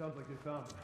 Sounds like you found him.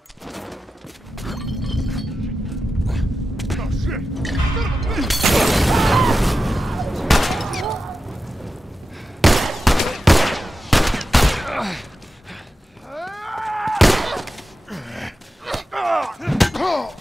Oh!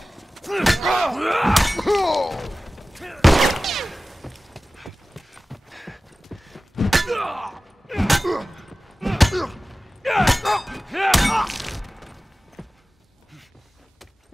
Son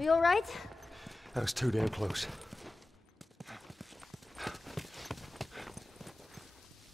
you alright? That was too damn close.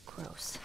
Gross.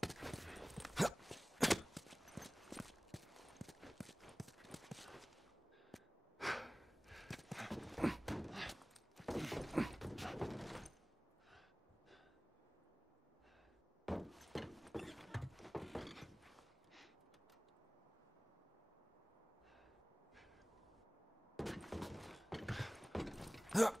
Yeah.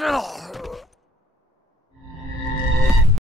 Ugh.